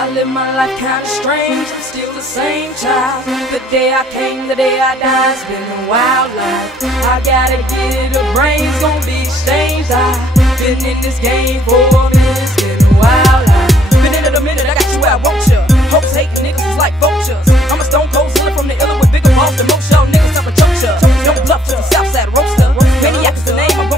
I live my life kinda strange, I'm still the same child. The day I came, the day I died, it's been a wild life. I gotta get it, the brain's gonna be exchanged. I've been in this game for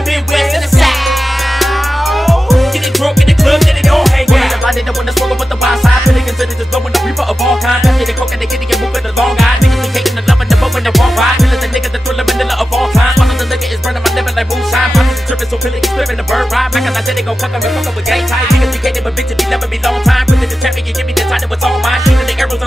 the Midwest and the South. Get it drunk in the club, let it all hang out. the body that wanna struggle with the wild side, feeling considered just blowing the reaper of all kind. After the coke and they getting it moving the long eye. Niggas be taking the love and the bow and the walk by. Feeling the nigga, the thriller, vanilla of all time. Swallow the liquor is burning my liver like moonshine. Pockets is dripping, so feeling it's flipping the bird ride. Back as I said they gon' fuck up and fuck up with game tight. Niggas be hating, but bitches be loving me long time. Put the champion, you give me the that was all mine. Shooting the arrows,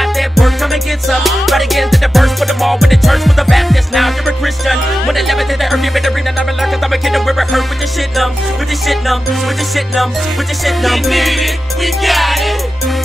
got that work. Come and get some. Right again to the verse, put them all in the church with the Baptist. Now you're a Christian. When I they levitate the earth, you better read I'm in lurk, cause I'm a kid and we're hurt with the shit numb. With the shit numb, with the shit numb, with the shit We numb. need it, we got it.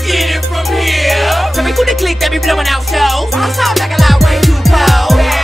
Get it from here. Tell me who the click that be blowing out shows. I sound like a lot way too cold.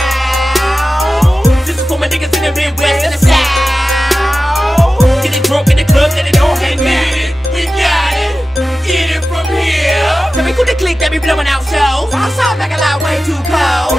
Tell me who the click that be blowing out shows. I sound like a lot way too cold.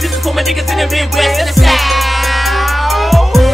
This is for my niggas in the Midwest and the South.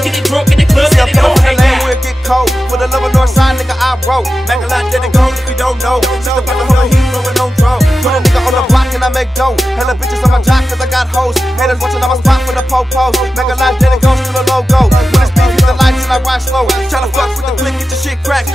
Get it drunk in the club, I'm it from hang out. it get cold. For the lower north side, nigga, I roll. Make a lot that it goes if you don't know. Just about the heat, blowing on drone. Put a nigga on the block and I make dough. Hella bitches on my jock cause I got hoes. Haters watching on my spot for the po-pos. Make a lot that it goes to the logo. When it's beef, hit the lights and I ride slow. Tryna fuck with the click, get your shit cracked.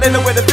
Bitch slapping, ain't nowhere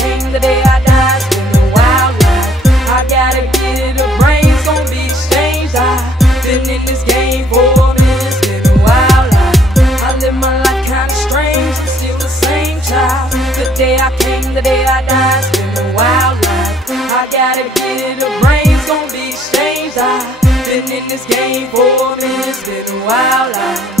for me. It's been a while. I